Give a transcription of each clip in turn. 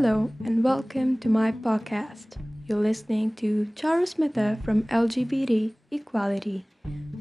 Hello and welcome to my podcast. You're listening to Charusmita from LGBT Equality.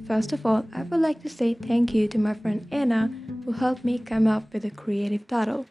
First of all, I would like to say thank you to my friend Anna who helped me come up with a creative title.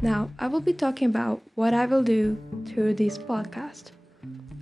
Now, I will be talking about what I will do through this podcast.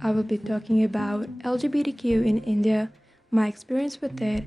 I will be talking about LGBTQ in India, my experience with it,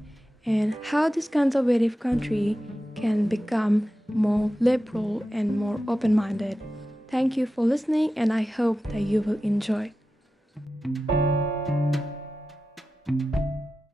and how this conservative country can become more liberal and more open minded. Thank you for listening, and I hope that you will enjoy.